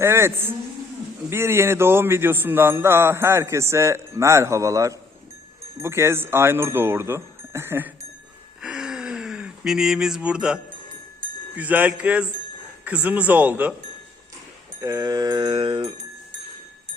Evet. Bir yeni doğum videosundan da herkese merhabalar. Bu kez Aynur doğurdu. Miniğimiz burada. Güzel kız. Kızımız oldu. Ee,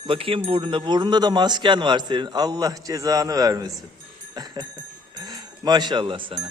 bakayım burnunda. Burnunda da masken var senin. Allah cezanı vermesin. Maşallah sana.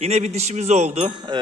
Yine bir dişimiz oldu. Ee,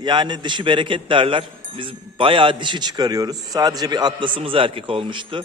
yani dişi bereket derler. Biz bayağı dişi çıkarıyoruz. Sadece bir atlasımız erkek olmuştu.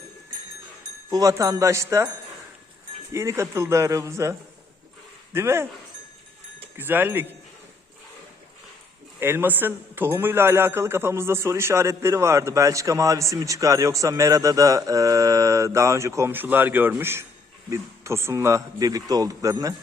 Bu vatandaş da yeni katıldı aramıza. Değil mi? Güzellik. Elmas'ın tohumuyla alakalı kafamızda soru işaretleri vardı. Belçika mavisi mi çıkar yoksa Mera'da da e, daha önce komşular görmüş. Bir Tosun'la birlikte olduklarını.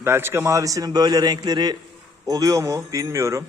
Belçika mavisinin böyle renkleri oluyor mu bilmiyorum.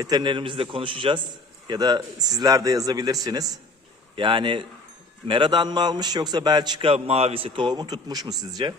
Veterinerimizle konuşacağız. Ya da sizler de yazabilirsiniz. Yani Mera'dan mı almış yoksa Belçika mavisi tohumu tutmuş mu sizce?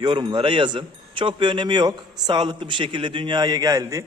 Yorumlara yazın. Çok bir önemi yok. Sağlıklı bir şekilde dünyaya geldi.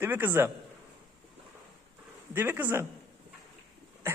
Değil mi kızım? Değil mi kızım?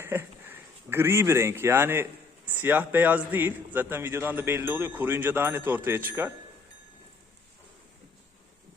Gri bir renk yani siyah beyaz değil. Zaten videodan da belli oluyor. Kuruyunca daha net ortaya çıkar.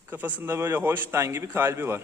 Kafasında böyle Holstein gibi kalbi var.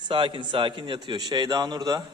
Sakin sakin yatıyor. Şeyda Nur da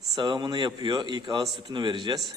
sağımını yapıyor. İlk ağız sütünü vereceğiz.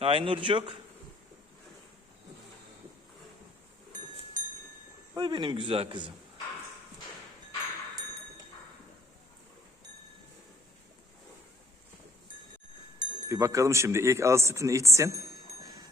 Aynurcuk. Ay benim güzel kızım. Bir bakalım şimdi. İlk ağız sütünü içsin.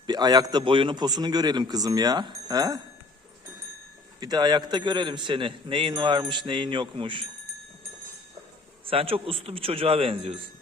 Bir ayakta boyunu posunu görelim kızım ya. Ha? Bir de ayakta görelim seni. Neyin varmış neyin yokmuş. Sen çok uslu bir çocuğa benziyorsun.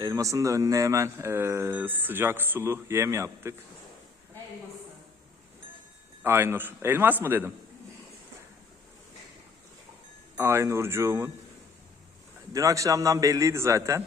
Elmasın da önüne hemen eee, sıcak sulu yem yaptık. Aynur. Elmas mı dedim? Aynurcuğumun. Dün akşamdan belliydi zaten.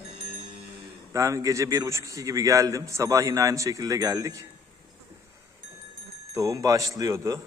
Ben gece bir buçuk iki gibi geldim. Sabah yine aynı şekilde geldik. Doğum başlıyordu.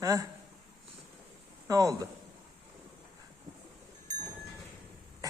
Heh. Ne oldu?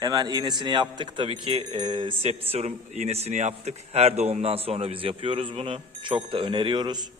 Hemen iğnesini yaptık. Tabii ki e, septiserum iğnesini yaptık. Her doğumdan sonra biz yapıyoruz bunu. Çok da öneriyoruz.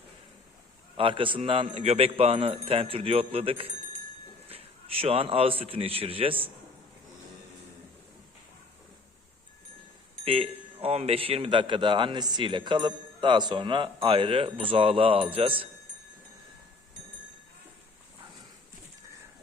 Arkasından göbek bağını tentür diyotladık. Şu an ağız sütünü içireceğiz. Bir 15-20 dakika daha annesiyle kalıp daha sonra ayrı buzağlığa alacağız.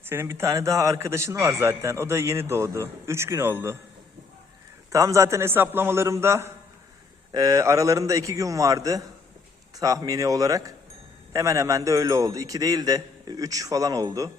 Senin bir tane daha arkadaşın var zaten. O da yeni doğdu. Üç gün oldu. Tam zaten hesaplamalarımda e, aralarında iki gün vardı tahmini olarak. Hemen hemen de öyle oldu. İki değil de üç falan oldu.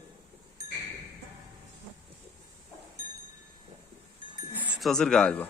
Süt hazır galiba.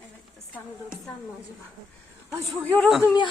Evet sen döksen mi acaba? Ay çok yoruldum ya.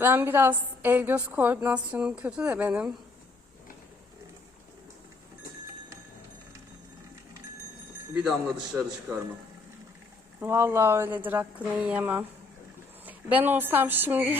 Ben biraz el göz koordinasyonum kötü de benim. Bir damla dışarı çıkarma. Vallahi öyledir hakkını yiyemem. Ben olsam şimdi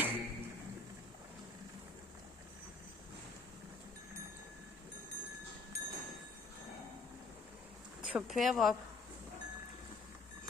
Köpeğe bak.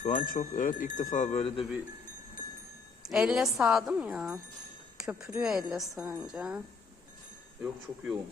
Şu an çok evet ilk defa böyle de bir Elle sağdım ya. Köpürüyor elle sığınca. yok çok yoğun.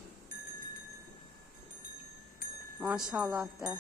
Maşallah de.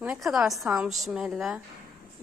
Ne kadar sağmışım elle?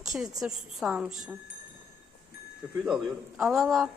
2 litre süt sağmışım. Köpüğü de alıyorum. Al al al.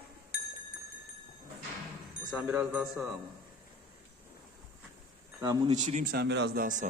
Sen biraz daha sağ ama. Ben bunu içireyim sen biraz daha sağ.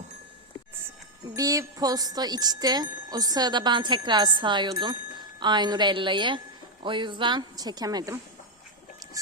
Bir posta içti. O sırada ben tekrar sağıyordum. Aynur Ella'yı. O yüzden çekemedim.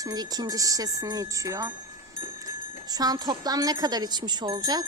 Şimdi ikinci şişesini içiyor. Şu an toplam ne kadar içmiş olacak?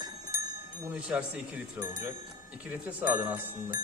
Bunu içerse 2 litre olacak. 2 litre sağdın aslında.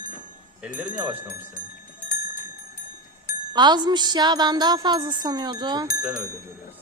Ellerin yavaşlamış senin. Azmış ya ben daha fazla sanıyordum. Ben öyle görüyoruz.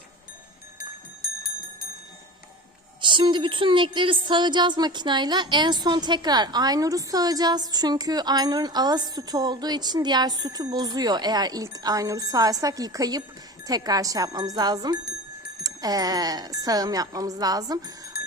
Şimdi bütün inekleri sağacağız makinayla. En son tekrar Aynur'u sağacağız. Çünkü Aynur'un ağız sütü olduğu için diğer sütü bozuyor. Eğer ilk Aynur'u sağarsak yıkayıp tekrar şey yapmamız lazım. Ee, sağım yapmamız lazım.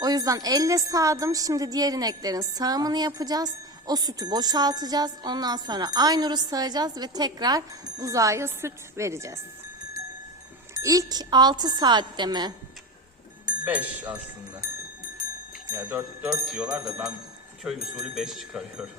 O yüzden elle sağdım. Şimdi diğer ineklerin sağımını yapacağız. O sütü boşaltacağız. Ondan sonra Aynur'u sağacağız ve tekrar buzağa süt vereceğiz. İlk 6 saatte mi? 5 aslında. Ya 4, 4 diyorlar da ben köy usulü 5 çıkarıyorum.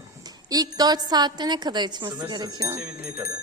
İlk 4 saatte ne kadar içmesi Sınırsız gerekiyor? içebildiği kadar.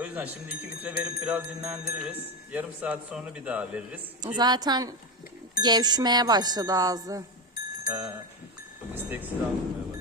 O yüzden şimdi 2 litre verip biraz dinlendiririz. Yarım saat sonra bir daha veririz. Zaten gevşemeye başladı ağzı. e, çok isteksiz almaya bak.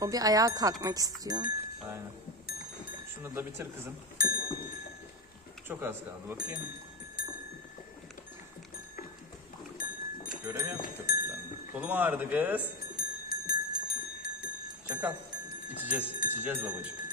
O bir ayağa kalkmak istiyor. Aynen. Şunu da bitir kızım. Çok az kaldı bakayım. Göremiyorum ki köpüklerini. Kolum ağrıdı kız. Çakal. İçeceğiz, içeceğiz babacığım.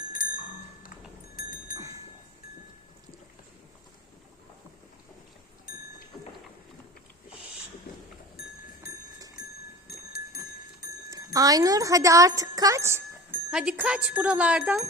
Aynur hadi artık kaç. Hadi kaç buralardan.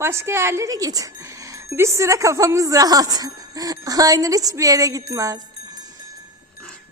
Başka yerlere git. Bir süre kafamız rahat. Aynur hiçbir yere gitmez.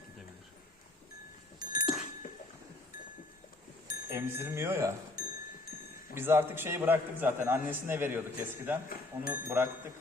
Gidebilir. Emzirmiyor ya. Biz artık şeyi bıraktık zaten. Annesine veriyorduk eskiden. Onu bıraktık.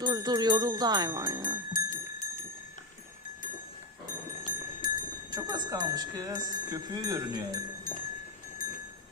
Dur dur yoruldu hayvan ya. Çok az kalmış kız. Köpüğü görünüyor hep.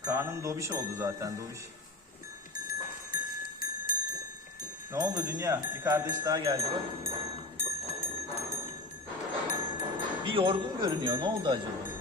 Karnım dobiş oldu zaten dobiş. Ne oldu dünya? Bir kardeş daha geldi bak. Bir yorgun görünüyor. Ne oldu acaba?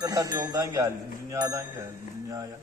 Kadar yoldan geldin. Dünyadan geldin. Dünyaya.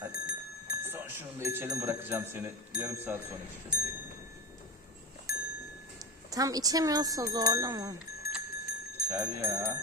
Hadi. Son şunu da içelim bırakacağım seni. Yarım saat sonra içeceğiz. Tam içemiyorsa zorlama. İçer ya.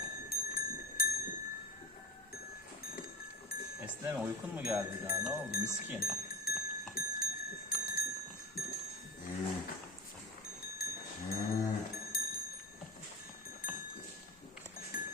Esneme uykun mu geldi daha ne oldu miskin?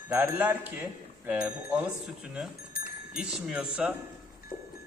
Derler ki e, bu ağız sütünü içmiyorsa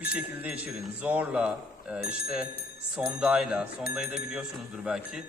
bir şekilde içirin. Zorla, e, işte sondayla, sondayı da biliyorsunuzdur belki.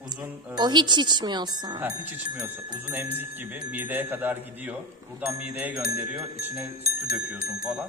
Uzun e, O hiç içmiyorsa. Ha, hiç içmiyorsa uzun emzik gibi mideye kadar gidiyor. Buradan mideye gönderiyor. içine sütü döküyorsun falan.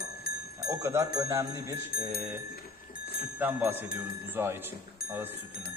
Yani o kadar önemli bir e, sütten bahsediyoruz buzağı için. Ağız sütünü.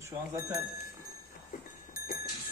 Şu an zaten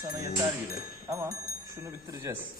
sana yeter gibi. Ama şunu bitireceğiz.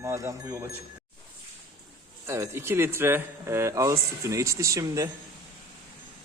Madem bu yola çıktık. Evet 2 litre e, ağız sütünü içti şimdi.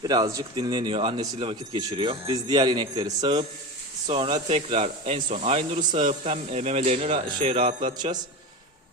Birazcık dinleniyor. Annesiyle vakit geçiriyor. Biz diğer inekleri sağıp sonra tekrar en son Aynur'u sağıp hem e, memelerini ra- şey rahatlatacağız.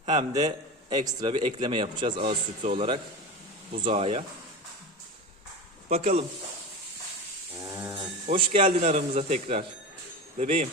Hem de ekstra bir ekleme yapacağız ağız sütü olarak buzağa. Bakalım. Hoş geldin aramıza tekrar. Bebeğim.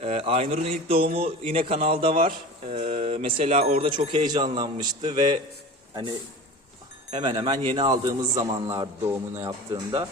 Ee, Aynur'un ilk doğumu yine kanalda var. Ee, mesela orada çok heyecanlanmıştı ve hani hemen hemen yeni aldığımız zamanlarda doğumunu yaptığında.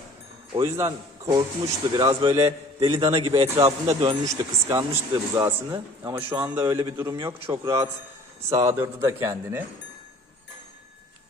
O yüzden korkmuştu. Biraz böyle deli dana gibi etrafında dönmüştü. Kıskanmıştı buzağısını. Ama şu anda öyle bir durum yok. Çok rahat sağdırdı da kendini.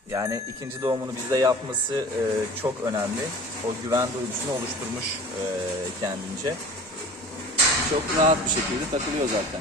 Yani ikinci doğumunu bizde yapması e, çok önemli. O güven duygusunu oluşturmuş e, kendince. Çok rahat bir şekilde takılıyor zaten.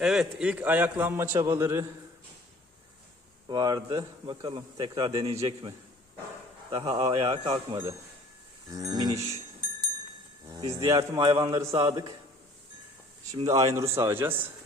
Evet, ilk ayaklanma çabaları vardı. Bakalım tekrar deneyecek mi? Daha ayağa kalkmadı. Miniş. Biz diğer tüm hayvanları sağdık. Şimdi Aynur'u sağacağız.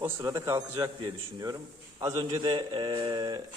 O sırada kalkacak diye düşünüyorum. Az önce de eee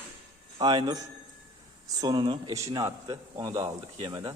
Aynur sonunu eşine attı. Onu da aldık yemeden.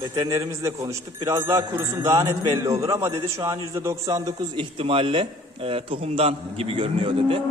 Veterinerimizle konuştuk. Biraz daha kurusun daha net belli olur ama dedi şu an %99 ihtimalle e, tohumdan gibi görünüyor dedi.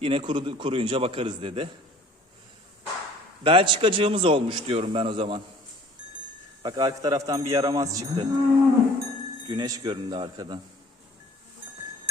Yine kurudu, kuruyunca bakarız dedi. Belçikacığımız olmuş diyorum ben o zaman. Bak arka taraftan bir yaramaz çıktı. Güneş göründü arkadan.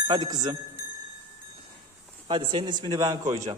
Hadi kızım. Hadi senin ismini ben koyacağım.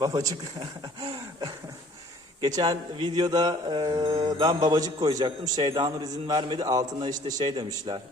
Babacık. Geçen videoda e, ben babacık koyacaktım. Şeyda Nur izin vermedi. Altına işte şey demişler.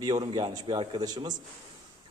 Bir yorum gelmiş bir arkadaşımız.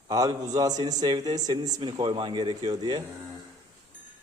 Abi buzağı seni sevdi. Senin ismini koyman gerekiyor diye.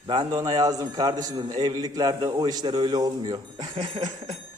Ben de ona yazdım. Kardeşim evliliklerde o işler öyle olmuyor.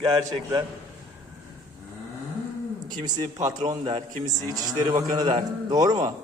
Gerçekten. Kimisi patron der, kimisi İçişleri Bakanı der. Doğru mu?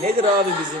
Nedir abi bizim?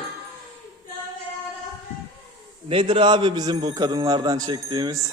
Nedir abi bizim bu kadınlardan çektiğimiz?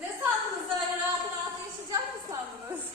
Ne sandınız öyle rahat rahat yaşayacak mı sandınız?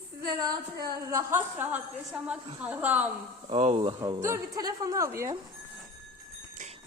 Size rahat rahat rahat yaşamak haram. Allah Allah. Dur bir telefonu alayım.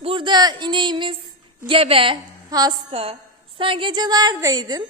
Burada ineğimiz gebe, hasta. Sen gece neredeydin?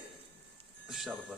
Dışarıda,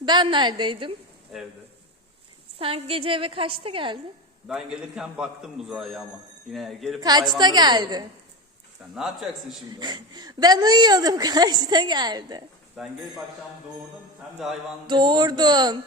Ben neredeydim? evde. Sen gece eve kaçta geldin? Ben gelirken baktım buzağa ama. Yine gelip Kaçta hayvanları geldi? gördüm. Sen ne yapacaksın şimdi? Ben uyuyordum kaçta geldi? Ben gelip akşam doğurdum hem de hayvan Doğurdun. Doğurdum.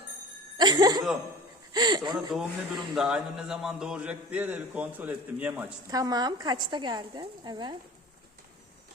Sonra doğum ne durumda? Aynur ne zaman doğuracak diye de bir kontrol ettim. Yem açtım. Tamam kaçta geldin eve?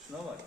Şuna bak.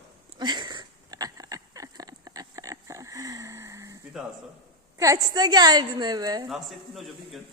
bir daha sor. Kaçta geldin eve? Nasrettin Hoca bir gün.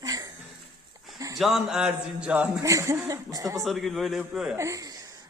Can Erzincan. Mustafa Sarıgül böyle yapıyor ya.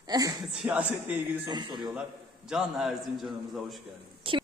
Siyasetle ilgili soru soruyorlar. Can Erzincan'ımıza hoş geldin.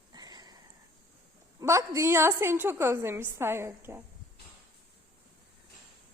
Bak dünya seni çok özlemiş sen yokken.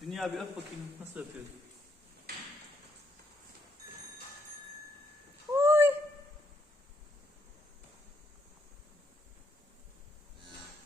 Dünya bir öp bakayım. Nasıl öpüyorsun? Uy.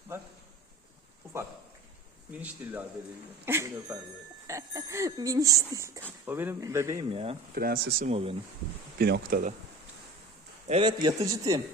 Bak. Ufak. Miniş diller bebeğim. Böyle öper böyle. Minişti. O benim bebeğim ya. Prensesim o benim. Bir noktada. Evet yatıcı tim.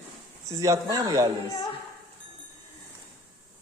Siz yatmaya mı geldiniz?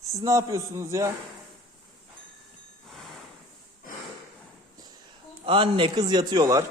Siz ne yapıyorsunuz ya? Anne kız yatıyorlar.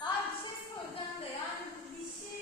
Abi bir şey soracağım da yani bu dişi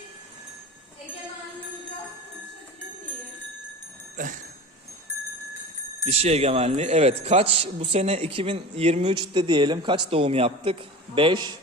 egemenliğini biraz konuşabilir miyim? Dişi egemenliği. Evet kaç bu sene 2023'te diyelim kaç doğum yaptık? 5,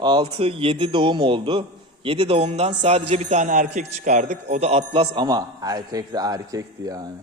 6, 7 doğum oldu. 7 doğumdan sadece bir tane erkek çıkardık. O da Atlas ama erkek de erkekti yani.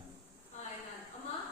Aynen ama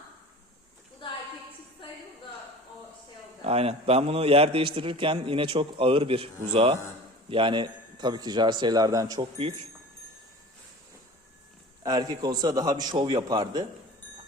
bu da erkek çıksaydı bu da o şey olacak. Aynen. Ben bunu yer değiştirirken yine çok ağır bir buzağı. Yani tabii ki jerseylerden çok büyük. Erkek olsa daha bir şov yapardı.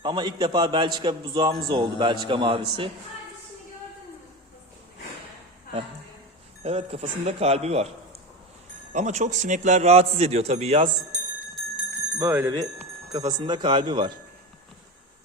Ama ilk defa Belçika buzağımız oldu. Belçika mavisi. Evet kafasında kalbi var. Ama çok sinekler rahatsız ediyor tabii yaz. Böyle bir kafasında kalbi var.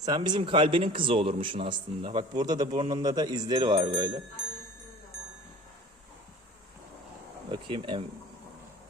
Sen bizim kalbenin kızı olurmuşsun aslında. Bak burada da burnunda da izleri var böyle. Bakayım em,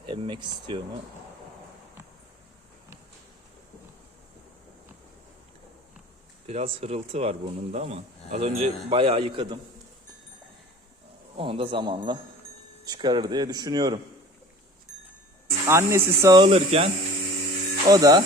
emmek istiyor mu? Biraz hırıltı var burnunda ama az önce bayağı yıkadım. Onu da zamanla çıkarır diye düşünüyorum. Annesi sağılırken o da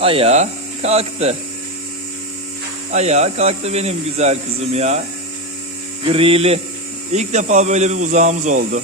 ayağa kalktı. Ayağa kalktı benim güzel kızım ya. Grili. İlk defa böyle bir uzağımız oldu.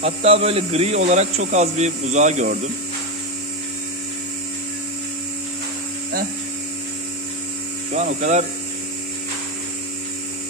Hatta böyle gri olarak çok az bir buzağı gördüm. Eh. Şu an o kadar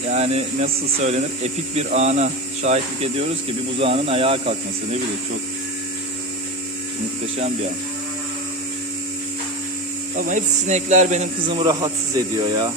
yani nasıl söylenir epik bir ana şahitlik ediyoruz ki bir buzağının ayağa kalkması ne bileyim çok muhteşem bir an. Ama hep sinekler benim kızımı rahatsız ediyor ya.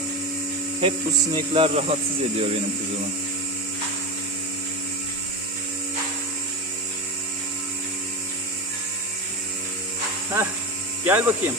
Hep bu sinekler rahatsız ediyor benim kızımı. Heh, gel bakayım.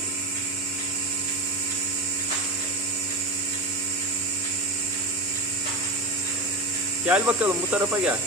Gel bakalım bu tarafa gel.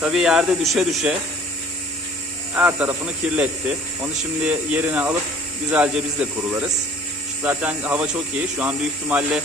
Tabii yerde düşe düşe her tarafını kirletti. Onu şimdi yerine alıp güzelce biz de kurularız. Zaten hava çok iyi. Şu an büyük ihtimalle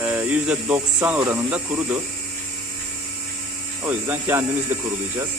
e, %90 oranında kurudu. O yüzden kendimiz de kurulayacağız.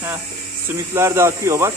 Heh, sümükler de akıyor bak.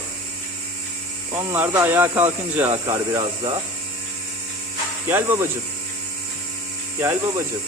Onlar da ayağa kalkınca akar biraz daha. Gel babacığım. Gel babacığım.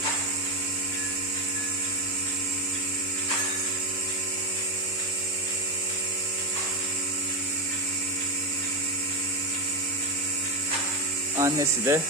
Annesi de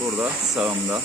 burada sağımda.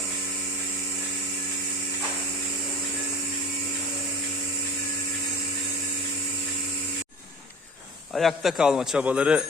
Ayakta kalma çabaları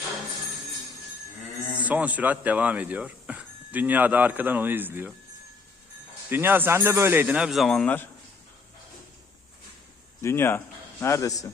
son sürat devam ediyor. Dünya da arkadan onu izliyor. Dünya sen de böyleydin ha bir zamanlar. Dünya neredesin?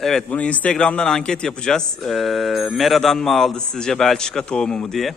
Evet bunu Instagram'dan anket yapacağız. Ee, Mera'dan mı aldı sizce Belçika tohumu mu diye.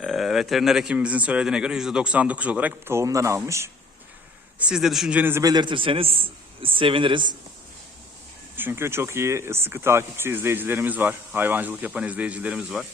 Ee, veteriner hekimimizin söylediğine göre %99 olarak tohumdan almış. Siz de düşüncenizi belirtirseniz seviniriz. Çünkü çok iyi sıkı takipçi izleyicilerimiz var. Hayvancılık yapan izleyicilerimiz var.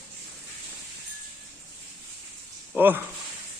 Oh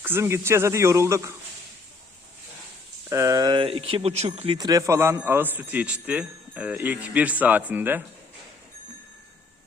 kızım gideceğiz hadi yorulduk. Ee, iki buçuk litre falan ağız sütü içti ee, ilk bir saatinde.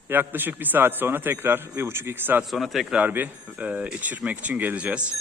Yaklaşık bir saat sonra tekrar, bir buçuk iki saat sonra tekrar bir e, içirmek için geleceğiz.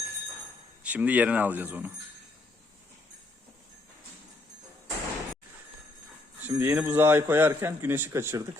Şimdi yerine alacağız onu. Şimdi yeni buzağı koyarken güneşi kaçırdık.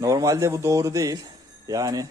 Normalde bu doğru değil. Yani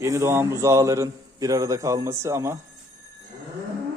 yeni doğan buzağların bir arada kalması ama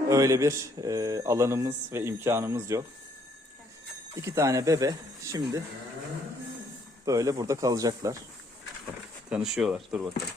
öyle bir e, alanımız ve imkanımız yok. İki tane bebe şimdi böyle burada kalacaklar. Tanışıyorlar. Dur bakalım.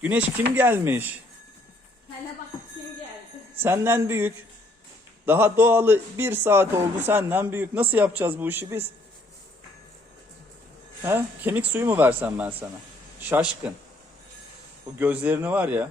Güneş kim gelmiş? Hele bak kim geldi. Senden büyük. Daha doğalı bir saat oldu senden büyük. Nasıl yapacağız bu işi biz? He? Kemik suyu mu versem ben sana? Şaşkın. Bu gözlerini var ya.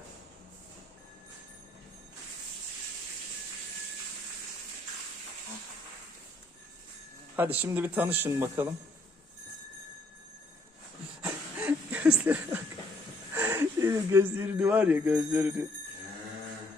Hadi şimdi bir tanışın bakalım. Gözleri bak. Gözlerini var ya gözlerini.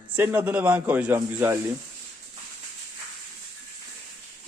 Senin adını ben koyacağım güzelliğim.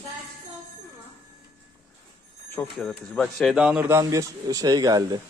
Belçika olsun mu? Çok yaratıcı. Bak Şeyda Nur'dan bir şey geldi.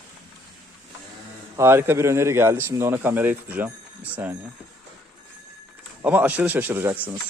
Harika bir öneri geldi. Şimdi ona kamerayı tutacağım. Bir saniye. Ama aşırı şaşıracaksınız.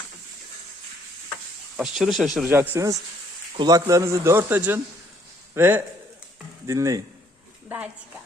Aşırı şaşıracaksınız. Kulaklarınızı dört açın ve dinleyin. Belçika.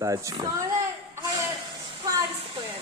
Belçika. Sonra hayır Paris koyarız.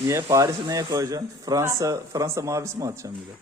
Niye? Paris'i neye koyacaksın? Fransa Fransa mavisi mi atacaksın bir de?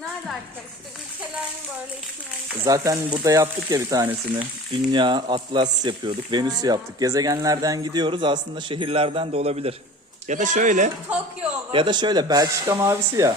Ne alaka işte ülkelerin böyle isimlerini Zaten burada yaptık ya bir tanesini. Dünya, Atlas yapıyorduk. Venüs yaptık. Gezegenlerden gidiyoruz. Aslında şehirlerden de olabilir. Ya da şöyle. Tokyo olur. Ya da şöyle Belçika mavisi ya.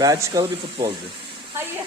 Belçikalı bir futbolcu. Hayır.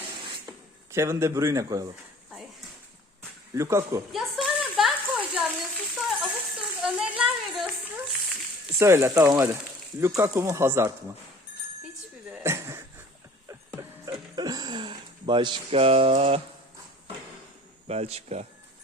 Kevin De Bruyne koyalım. Hayır. Lukaku. Ya sonra ben koyacağım ya. Siz sonra abuk sabuk öneriler veriyorsunuz. Söyle tamam hadi. Lukaku mu Hazard mı? Hiçbiri. Başka. Belçika.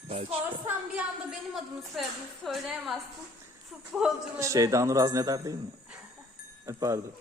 Belçika. Sorsam bir anda benim adımı soyadımı söyleyemezsin. Futbolcuları. Şeyda Nur Azneder değil mi? E, Pardon.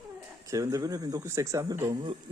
Kevin De Bruyne 1981 doğumlu.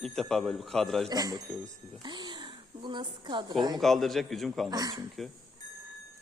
İlk defa böyle bir kadrajdan bakıyoruz size. Bu nasıl kadro? Kolumu kaldıracak gücüm kalmadı çünkü.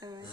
Evet.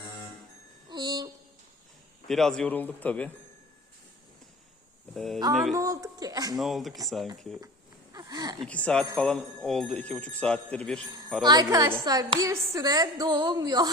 Biraz yorulduk tabi. Ee, yine Aa bir- ne oldu ki? ne oldu ki sanki? İki saat falan oldu. iki buçuk saattir bir haralı Arkadaşlar bir süre doğum yok.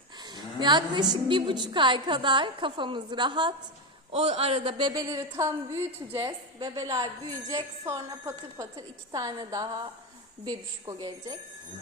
Yaklaşık bir buçuk ay kadar kafamız rahat. O arada bebeleri tam büyüteceğiz. Bebeler büyüyecek. Sonra patır patır iki tane daha bebişko gelecek.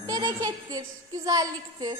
Berekettir, güzelliktir.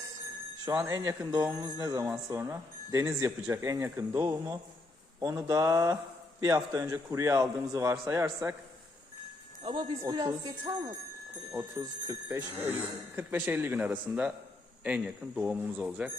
Şu an en yakın doğumumuz ne zaman sonra? Deniz yapacak en yakın doğumu. Onu da bir hafta önce kuruya aldığımızı varsayarsak Ama biz Otuz. biraz geçer mi? yukarı. 30, 45, 50. 45-50 gün arasında en yakın doğumumuz olacak.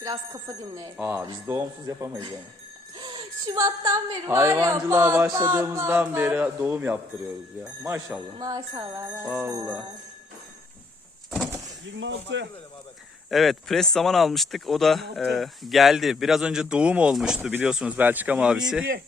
Biraz kafa dinleyelim. Aa biz doğumsuz yapamayız yani. Şubat'tan beri var ya. Hayvancılığa bak, bak, başladığımızdan bak, beri bak. doğum yaptırıyoruz ya. Maşallah. Maşallah maşallah. Vallahi. 26. Evet pres saman almıştık. O da e, geldi. Biraz önce doğum olmuştu biliyorsunuz Belçika mavisi. 27.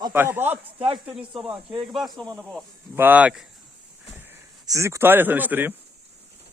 At Bak. abi at. Tertemiz sabah. Kegbaş zamanı bu. Bak. Sizi Kutay'la tanıştırayım.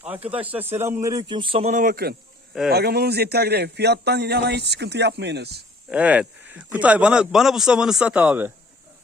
Arkadaşlar selamünaleyküm. Samana bakın. Evet. Aramanız yeterli. Fiyattan yana hiç sıkıntı yapmayınız. Evet. Kutay bana bana bu samanı sat abi.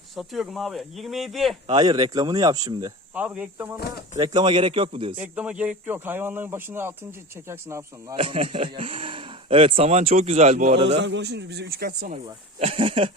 Satıyorum abi. 27. Hayır reklamını yap şimdi. Abi reklamını Reklama gerek yok mu diyorsun? reklama gerek yok. Hayvanların başına atınca çekersin ne yapsın. Hayvanlar bize gelsin. Evet saman çok güzel bu arada. Oğuzhan konuşunca bize 3 kat sana var.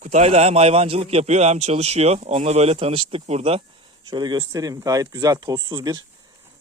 Kutay da hem hayvancılık yapıyor hem çalışıyor. Onunla böyle tanıştık burada. Şöyle göstereyim. Gayet güzel tozsuz bir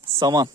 saman.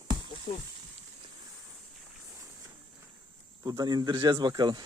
Buradan indireceğiz bakalım.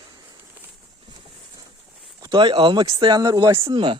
Kutay almak isteyenler ulaşsın mı?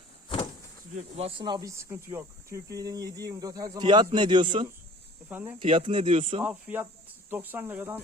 Ulaşsın abi hiç sıkıntı yok. Türkiye'nin 7-24 her zaman Fiyat ne diyorsun? bekliyoruz. Efendim? Fiyatı ne diyorsun? Abi fiyat 90 liradan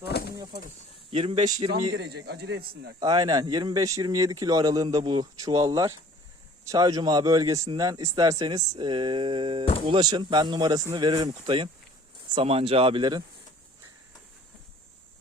dağıtımı yaparız. 25 Zam 20 gelecek acele etsinler. Aynen 25-27 kilo aralığında bu çuvallar. Çaycuma bölgesinden isterseniz eee, ulaşın. Ben numarasını veririm Kutay'ın. Samancı abilerin.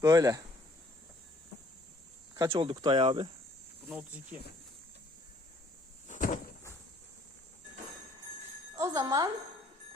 Böyle. Kaç oldu Kutay abi? Buna 32. O zaman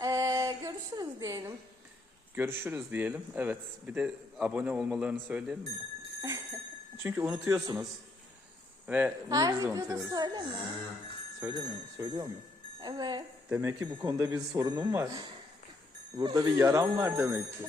eee, görüşürüz diyelim. Görüşürüz diyelim. Evet. Bir de abone olmalarını söyleyelim mi? Çünkü unutuyorsunuz. Ve bunu Her biz de videoda unutuyoruz. söyleme. Söylemiyor mu? Söylüyor mu? Evet. Demek ki bu konuda bir sorunum var. Burada bir yaram var demek ki.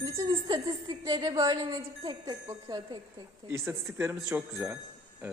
Bütün istatistiklere böyle Necip tek tek bakıyor tek tek tek. İstatistiklerimiz çok güzel. Ee,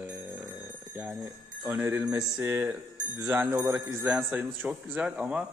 yani önerilmesi, düzenli olarak izleyen sayımız çok güzel ama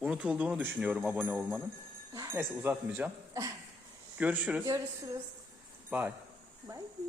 unutulduğunu düşünüyorum abone olmanın. Neyse uzatmayacağım. Görüşürüz. Görüşürüz. Bye. Bye.